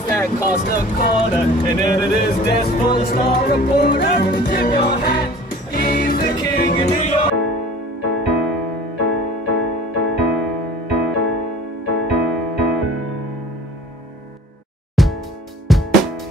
that cost a quarter, and editor's desk for the star reporter. Tip your hat, he's the king of New York.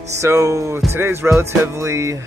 So today's relatively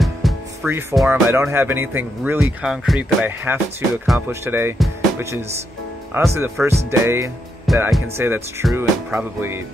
free form. I don't have anything really concrete that I have to accomplish today, which is honestly the first day that I can say that's true in probably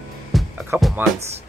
a couple months.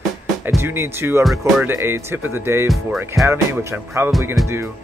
I do need to uh, record a tip of the day for Academy, which I'm probably going to do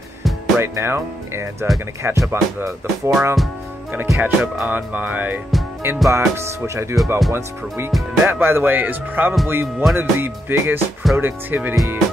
right now, and uh, going to catch up on the, the forum, going to catch up on my inbox, which I do about once per week. And that, by the way, is probably one of the biggest productivity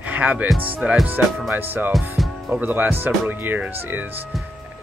habits that I've set for myself over the last several years is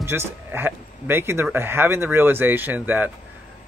just ha making the having the realization that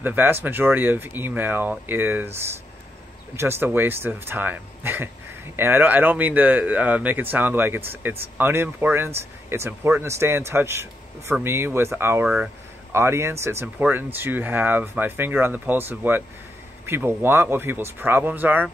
the vast majority of email is just a waste of time. and I don't I don't mean to uh, make it sound like it's it's unimportant. It's important to stay in touch for me with our audience. It's important to have my finger on the pulse of what people want, what people's problems are.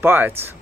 But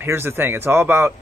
here's the thing, it's all about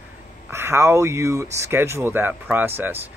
how you schedule that process.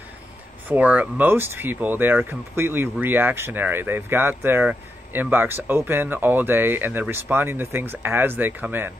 For most people, they are completely reactionary. They've got their inbox open all day and they're responding to things as they come in.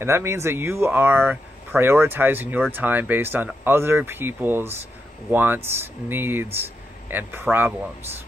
And that means that you are prioritizing your time based on other people's wants, needs, and problems.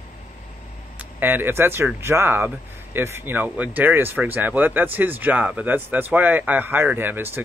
And if that's your job, if you know like Darius, for example, that, that's his job. But that's that's why I, I hired him is to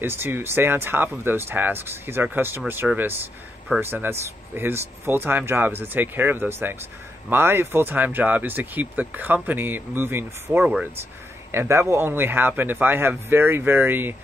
is to stay on top of those tasks. He's our customer service person. That's his full-time job is to take care of those things. My full-time job is to keep the company moving forwards. And that will only happen if I have very, very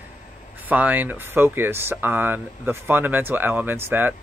fine focus on the fundamental elements that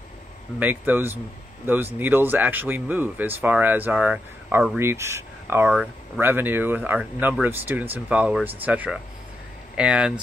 make those those needles actually move as far as our our reach, our revenue, our number of students and followers, etc. And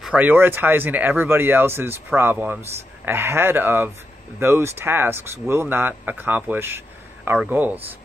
prioritizing everybody else's problems ahead of those tasks will not accomplish our goals.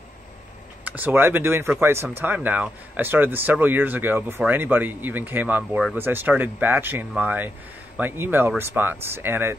So what I've been doing for quite some time now, I started this several years ago before anybody even came on board, was I started batching my my email response. And it,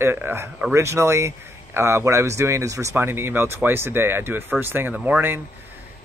it uh, originally uh, what I was doing is responding to email twice a day. I do it first thing in the morning,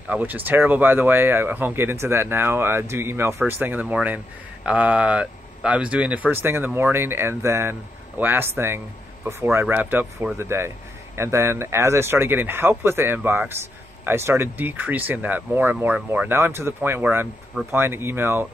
uh, which is terrible, by the way. I won't get into that now. I do email first thing in the morning. Uh, I was doing it first thing in the morning and then last thing before I wrapped up for the day. And then as I started getting help with the inbox, I started decreasing that more and more and more. Now I'm to the point where I'm replying to email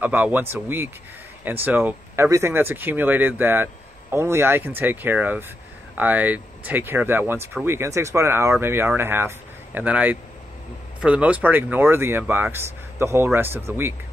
about once a week. And so everything that's accumulated that only I can take care of I take care of that once per week. And it takes about an hour, maybe an hour and a half. And then I, for the most part, ignore the inbox the whole rest of the week.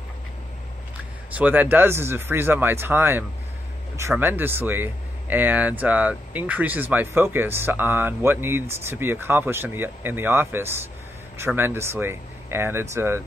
So what that does is it frees up my time tremendously and uh, increases my focus on what needs to be accomplished in the in the office tremendously. And it's a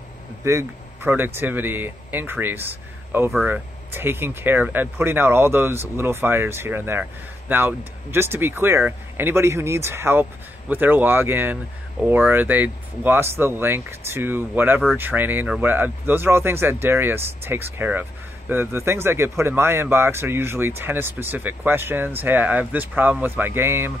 big productivity increase over taking care of and putting out all those little fires here and there. Now, just to be clear, anybody who needs help with their login or they lost the link to whatever training or what, uh, those are all things that Darius takes care of. The, the things that get put in my inbox are usually tennis specific questions. Hey, I have this problem with my game,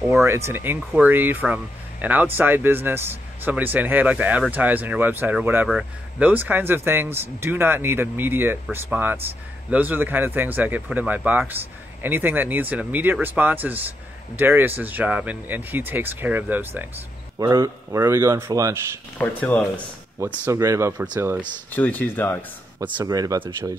or it's an inquiry from an outside business, somebody saying, hey, I'd like to advertise on your website or whatever. Those kinds of things do not need immediate response. Those are the kind of things that get put in my box anything that needs an immediate response is Darius's job, and, and he takes care of those things. Where, where are we going for lunch? Portillo's. What's so great about Portillo's? Chili cheese dogs. What's so great about their chili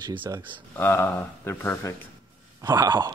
cheese dogs? Uh, they're perfect. Wow.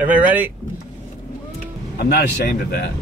Everybody ready? I'm not ashamed of that.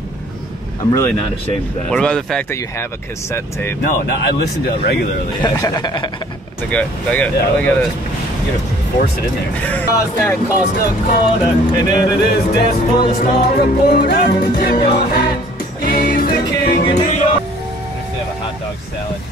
I'm really not ashamed of that. What about the fact that you have a cassette tape? No, no, I listen to it regularly. Actually, it's a good. I got. Yeah, I got You gotta force it in there. that cost a quarter, and editor's desk for the star reporter. Tip your hat, he's the king of New York. I actually have a hot dog salad.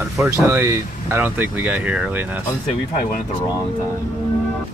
Unfortunately, I don't think we got here early enough. I was gonna say we probably went at the wrong time.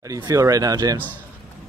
How do you feel right now, James?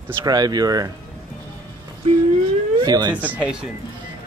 Describe your feelings. Anticipation.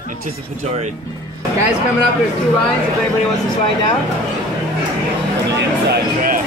Anticipatory. Guys coming up, there's two lines if anybody wants to slide down. the inside track.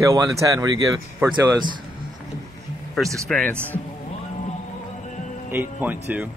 Scale one to ten. What do you give Portillo's first experience? 8.2.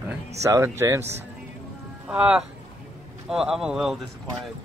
Alright, Solid, James. Ah, oh, I'm a little disappointed.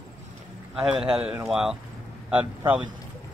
I haven't had it in a while. I'd probably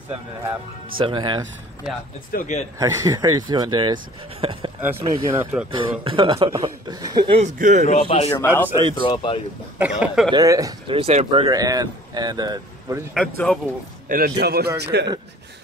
seven and a half. Seven and a half. Yeah, it's still good. How are you, how are you feeling, Darius? Ask me again after I throw up. it was good. Throw up out of your I mouth just or throw up out of your butt? Darius, Darius ate a burger and and uh, what did you? a double And a double cheeseburger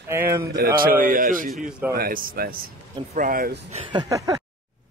and, and a uh, chili, uh, chili cheese- cheese dog Nice, nice. and fries.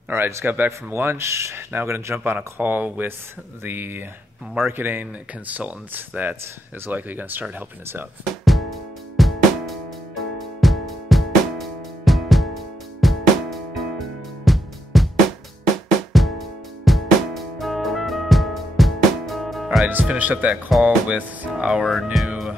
All right, just got back from lunch. Now I'm going to jump on a call with the marketing consultant that is likely going to start helping us out. All right, just finished up that call with our new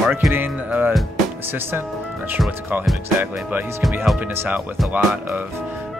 marketing uh, assistant. I'm not sure what to call him exactly, but he's going to be helping us out with a lot of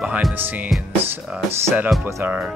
behind the scenes uh, setup with our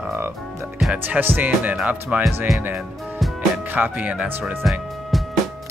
uh, kind of testing and optimizing and, and copy and that sort of thing.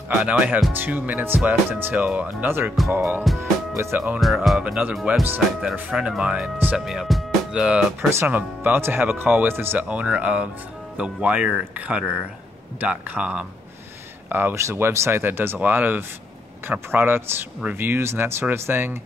Uh, now I have two minutes left until another call with the owner of another website that a friend of mine set me up. The person I'm about to have a call with is the owner of thewirecutter.com, uh, which is a website that does a lot of kind of product reviews and that sort of thing.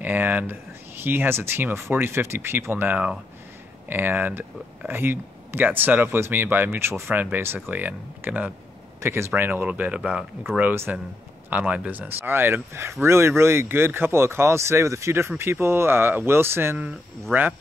And he has a team of 40, 50 people now. And he got set up with me by a mutual friend, basically, and gonna pick his brain a little bit about growth and online business. All right, a really, really good couple of calls today with a few different people. Uh, Wilson rep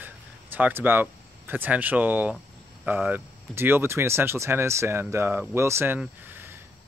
talked about potential uh, deal between Essential Tennis and uh, Wilson,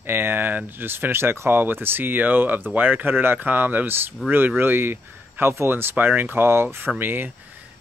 and just finished that call with the CEO of the Wirecutter.com. That was really, really helpful, inspiring call for me.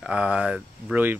Uh, really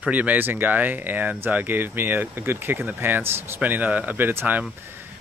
pretty amazing guy and uh, gave me a, a good kick in the pants spending a, a, bit of time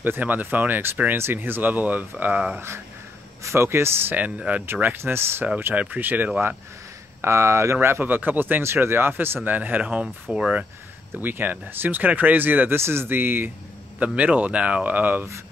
with him on the phone and experiencing his level of uh, focus and uh, directness, uh, which I appreciated a lot. Uh, I'm going to wrap up a couple things here at the office and then head home for the weekend. Seems kind of crazy that this is the the middle now of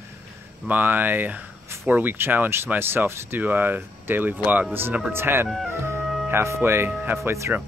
my four week challenge to myself to do a daily vlog. This is number 10, halfway halfway through.